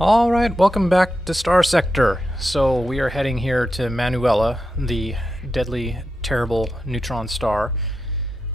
Alright, welcome back to Starsector. So we are heading here to Manuela, the deadly, terrible neutron star.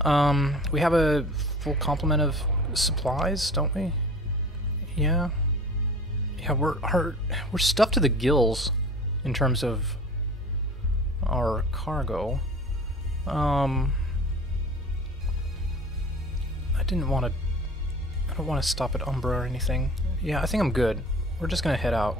Um, we have a full complement of supplies, don't we? Yeah. Yeah, we're our, we're stuffed to the gills in terms of our cargo. Um, I didn't want to. I don't want to stop at Umbra or anything. Yeah, I think I'm good. We're just gonna head out.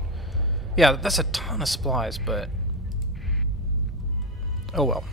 Yeah, that's a ton of supplies, but... Oh well.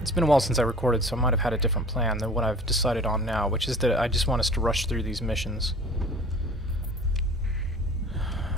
It's been a while since I recorded, so I might have had a different plan than what I've decided on now, which is that I just want us to rush through these missions.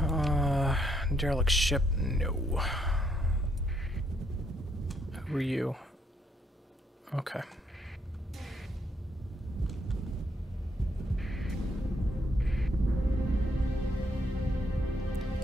Uh, derelict ship? No. Who are you? Okay.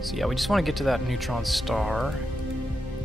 So yeah, we just want to get to that neutron star.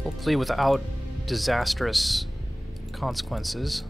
Hopefully without disastrous consequences.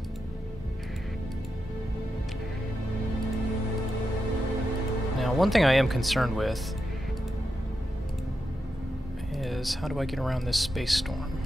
Now, one thing I am concerned with is how do I get around this space storm?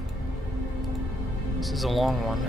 This is a long one.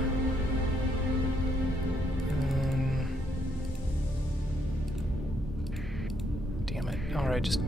Um, damn it. Alright, just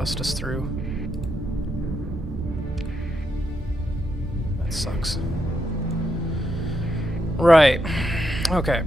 bust us through. That sucks. Right. Okay.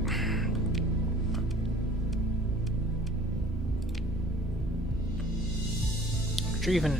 Retrieving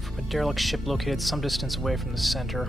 from a derelict ship located some distance away from the center.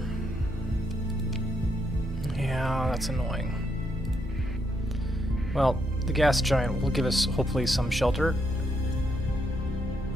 Yeah, that's annoying. Well, the gas giant will give us hopefully some shelter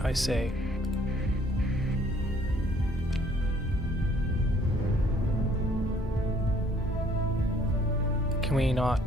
I say. Can we not?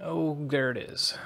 Oh, there it is.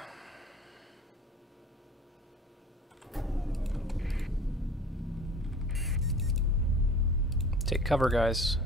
Take cover, guys.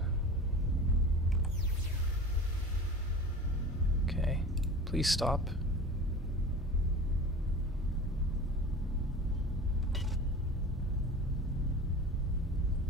Please stop.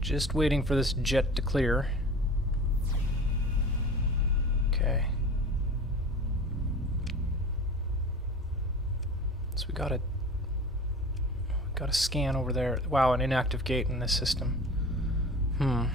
Just waiting for this jet to clear. Okay. So we got a got a scan over there. Wow, an inactive gate in this system. Hmm.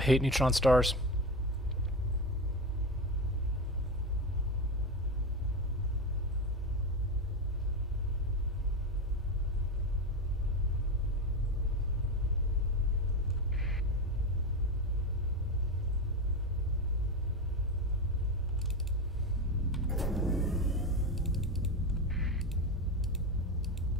Hate neutron stars.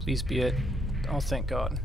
Please be it. Oh, thank God.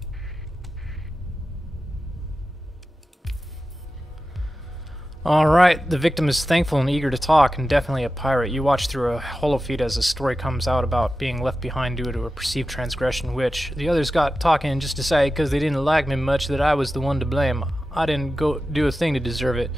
Alright, the victim is thankful and eager to talk, and definitely a pirate. You watch through a holofeed as a story comes out about being left behind due to a perceived transgression, which the others got talking just to say, because they didn't like me much, that I was the one to blame. I didn't go do a thing to deserve it.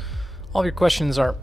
All of your questions are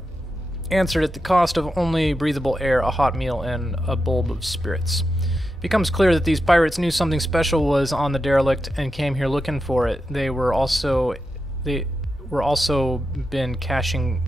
answered at the cost of only breathable air, a hot meal, and a bulb of spirits. It becomes clear that these pirates knew something special was on the derelict and came here looking for it. They were also... they we're also been caching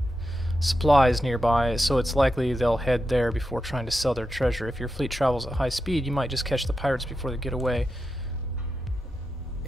supplies nearby, so it's likely they'll head there before trying to sell their treasure. If your fleet travels at high speed, you might just catch the pirates before they get away.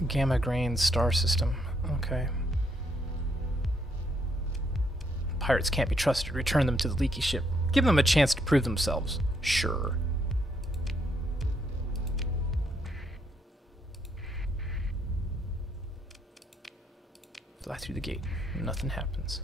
Gamma Grain star system. Okay. Pirates can't be trusted. Return them to the leaky ship. Give them a chance to prove themselves. Sure. Fly through the gate. Nothing happens.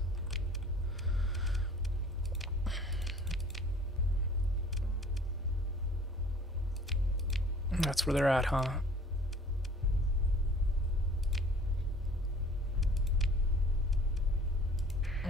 That's where they're at, huh?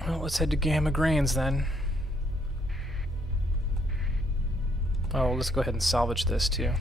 Well, let's head to Gamma Grains then. Oh, let's go ahead and salvage this too.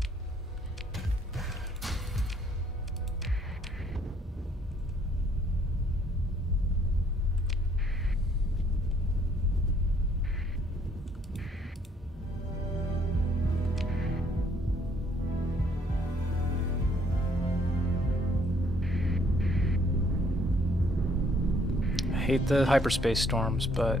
Hate the hyperspace storms, but...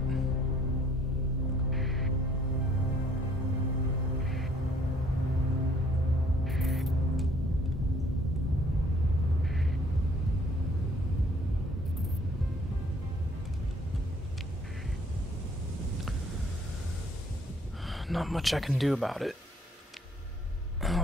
Not much I can do about it.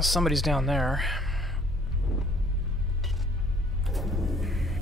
Somebody's down there.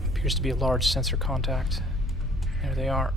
Appears to be a large sensor contact. There they are.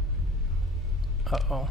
Uh-oh.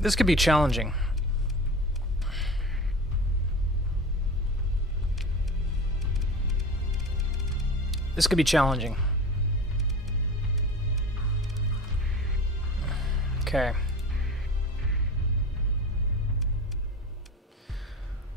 This could be challenging. This could be challenging. Okay.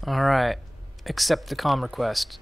Alright. Accept the com request.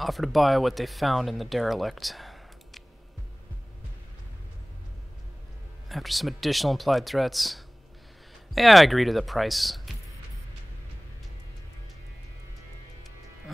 Offer to buy what they found in the derelict. After some additional implied threats. Yeah, I agree to the price.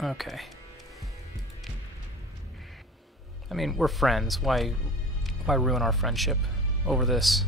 Okay. I mean, we're friends. Why why ruin our friendship over this?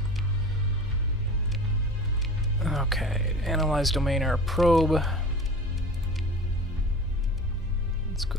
Okay, analyze Domain Era probe.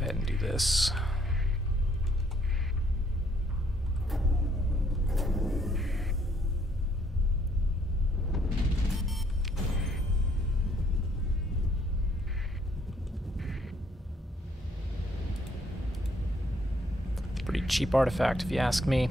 Ahead and do this. Pretty cheap artifact, if you ask me.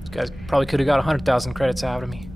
These guys probably could have got 100,000 credits out of me.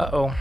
Uh-oh.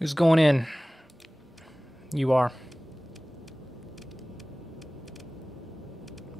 Who's going in? You are.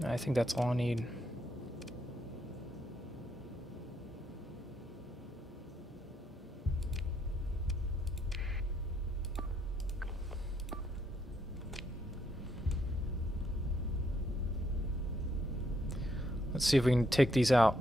I think that's all I need. Let's see if we can take these out.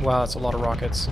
Wow, that's a lot of rockets.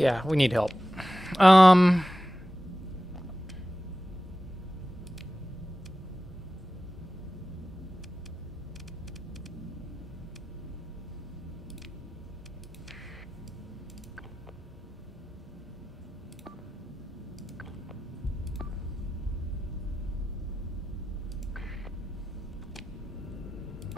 Yeah, we need help. Um...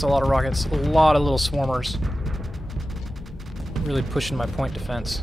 That's a lot of rockets. A lot of little swarmers. Really pushing my point defense.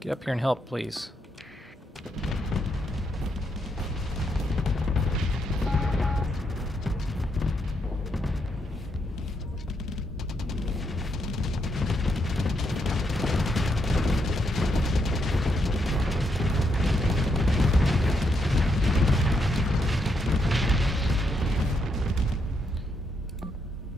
Get up here and help, please.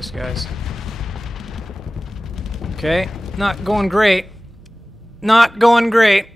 Christ, guys. Okay, not going great. Not going great.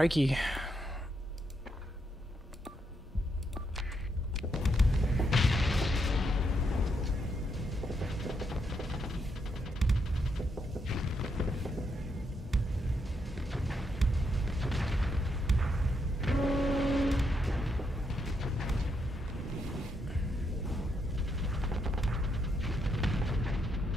Crikey.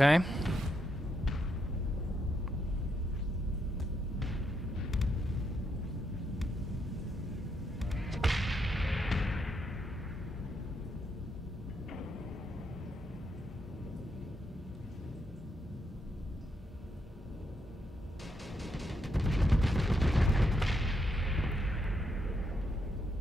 Okay.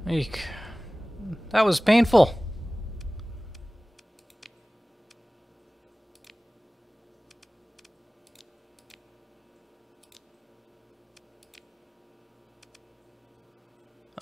Eek. That was painful.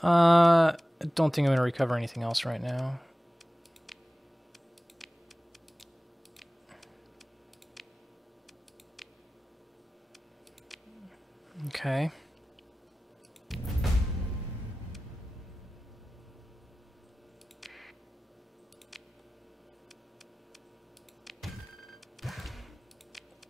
Uh, I don't think I'm going to recover anything else right now. Okay.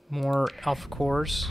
More alpha cores.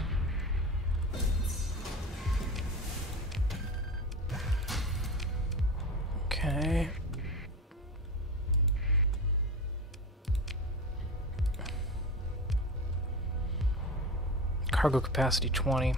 Cargo capacity 20.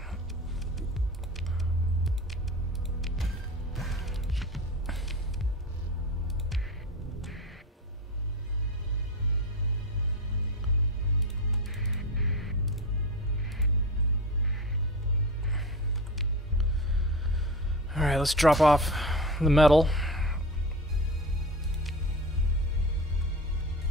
All right, let's drop off the metal.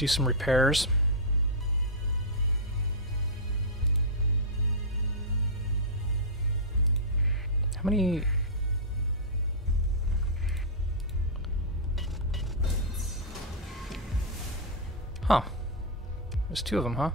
Do some repairs. How many... Huh. There's two of them, huh?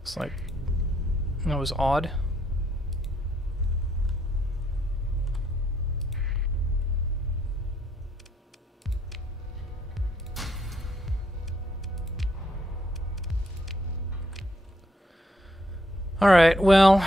It's like... That was odd. All right, well.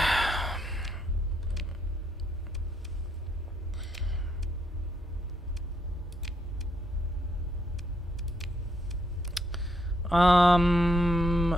Um,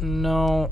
no.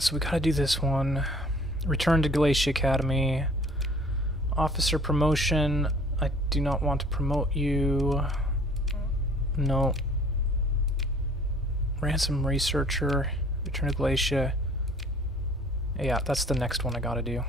So we gotta do this one. Return to Galatia Academy. Officer promotion. I do not want to promote you. No. Ransom researcher. Return to Galatia. Yeah, that's the next one I gotta do.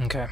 Okay.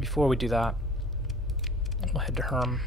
Before we do that, we'll head to Herm.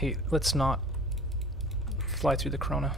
Hey, let's not fly through the Corona.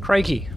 Crikey.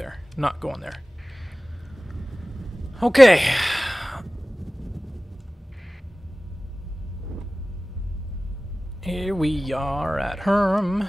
There. Not going there. Okay. Here we are at Herm.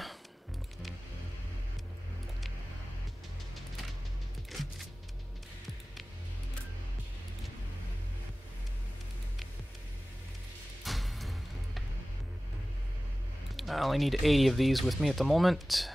I only need 80 of these with me at the moment.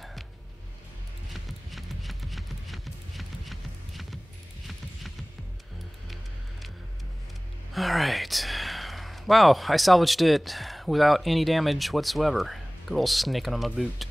Wow, I salvaged it without any damage whatsoever. Good old snake on my boot.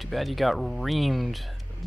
Too bad you got reamed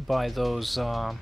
by those uh,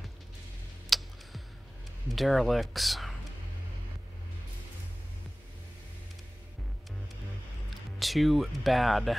derelicts. Too bad.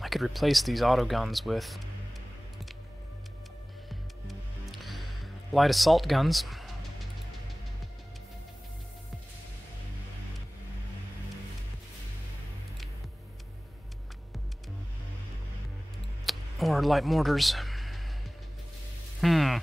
I could replace these auto guns with light assault guns. Or light mortars. Hmm.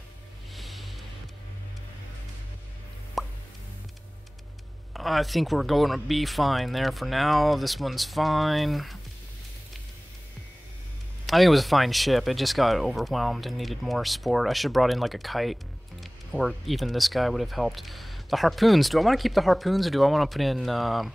I think we're going to be fine there for now. This one's fine. I think it was a fine ship. It just got overwhelmed and needed more support. I should have brought in like a kite. Or even this guy would have helped. The harpoons. Do I want to keep the harpoons or do I want to put in... Um,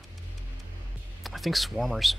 I think swarmers.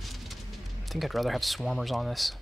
I think I'd rather have swarmers on this.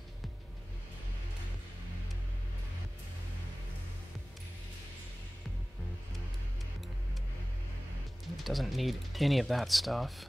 It doesn't need any of that stuff.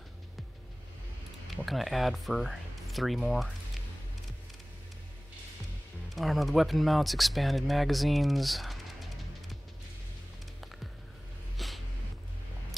What can I add for three more? Armored weapon mounts, expanded magazines.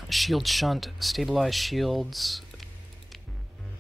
Shield shunt, stabilized shields.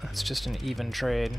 That's just an even trade.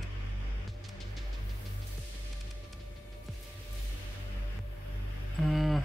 Mm.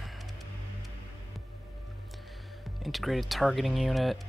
Integrated targeting unit.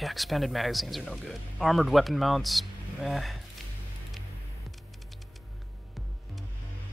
Yeah, expanded magazines are no good. Armored weapon mounts, eh.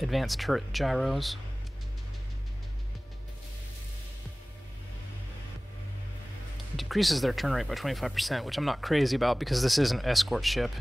Advanced turret gyros. decreases their turn rate by 25%, which I'm not crazy about because this is an escort ship.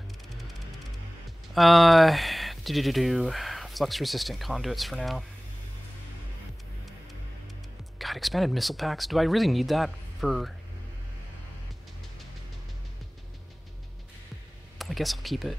Uh, do do do do. Flux resistant conduits for now. God, expanded missile packs. Do I really need that for? I guess I'll keep it.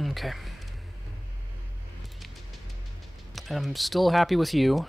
Okay. And I'm still happy with you.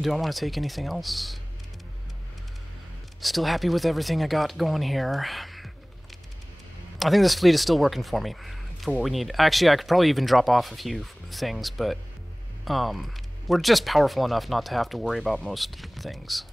Do I want to take anything else? Still happy with everything I got going here. I think this fleet is still working for me, for what we need. Actually, I could probably even drop off a few things, but um, we're just powerful enough not to have to worry about most things,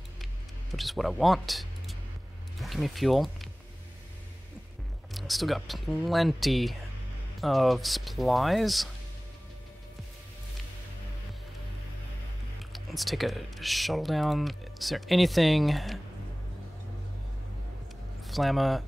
which is what I want. Give me fuel. Still got plenty of supplies. Let's take a shuttle down. Is there anything... Flamma?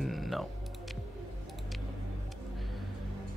No.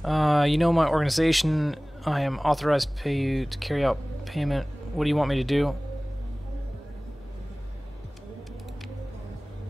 Uh, you know my organization. I am authorized to pay you to carry out payment. What do you want me to do?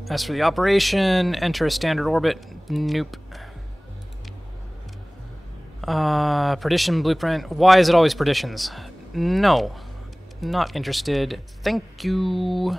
As for the operation, enter a standard orbit. Nope. Uh, perdition blueprint. Why is it always perditions? No. Not interested. Thank you.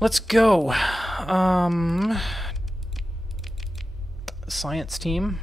Let's go. Um, science team.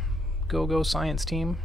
Go, go, science team.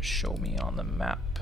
Show me on the map.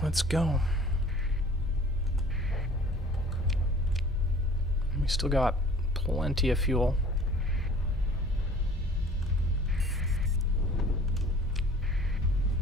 Let's go. We still got plenty of fuel.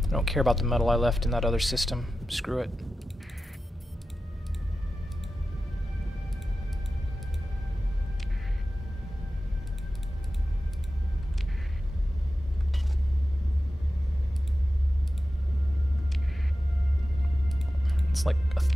I don't care about the metal I left in that other system. Screw it.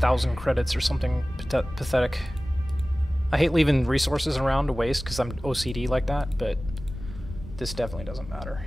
Thousand credits or something pathetic. I hate leaving resources around to waste because I'm OCD like that, but this definitely doesn't matter.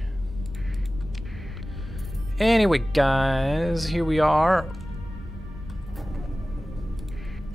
Anyway, guys, here we are.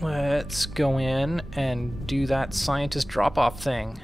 Let's go in and do that scientist drop-off thing.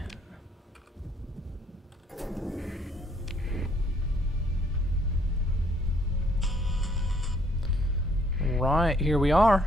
Right, here we are.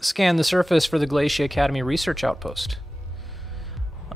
Scan the surface for the Galatia Academy Research Outpost.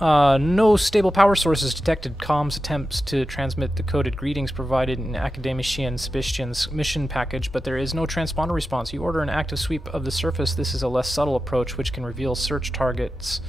Uh, no stable power sources detected. Comms attempts to transmit the coded greetings provided in Academician Sebestyen's mission package, but there is no transponder response. You order an active sweep of the surface. This is a less subtle approach which can reveal search targets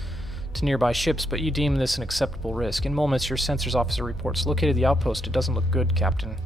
to nearby ships, but you deem this an acceptable risk. In moments, your sensors officer reports, located the outpost. It doesn't look good, Captain.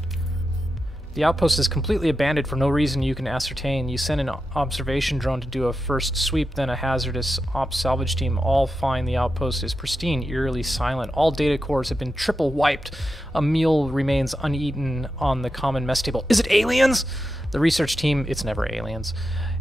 The outpost is completely abandoned for no reason you can ascertain. You send an observation drone to do a first sweep, then a hazardous ops salvage team. All find the outpost is pristine, eerily silent. All data cores have been triple wiped. A meal remains uneaten on the common mess table. Is it aliens? The research team, it's never aliens.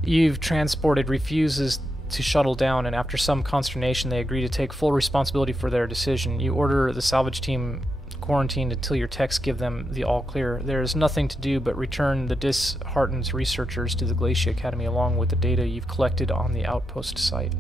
You've transported refuses to shuttle down, and after some consternation, they agree to take full responsibility for their decision. You order the salvage team quarantined until your techs give them the all clear. There is nothing to do but return the disheartened researchers to the Galatia Academy along with the data you've collected on the outpost site.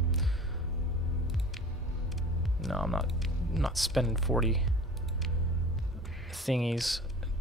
No, I'm not I'm not spending 40 thingies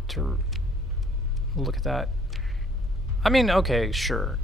to look at that. I mean, okay, sure.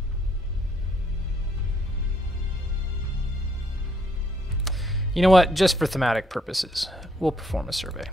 You know what? Just for thematic purposes, we'll perform a survey.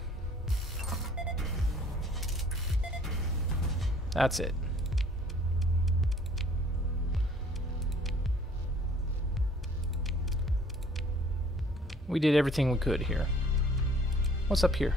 That's it. We did everything we could here. What's up here?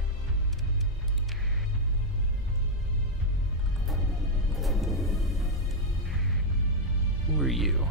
Who are you?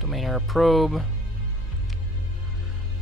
Domain Era Probe.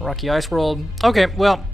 Rocky Ice World. Okay, well,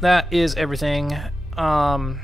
that is everything. Um,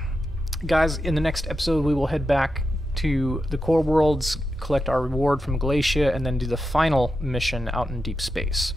guys, in the next episode, we will head back to the core worlds, collect our reward from Galatia, and then do the final mission out in deep space.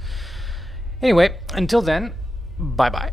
Anyway, until then, bye bye.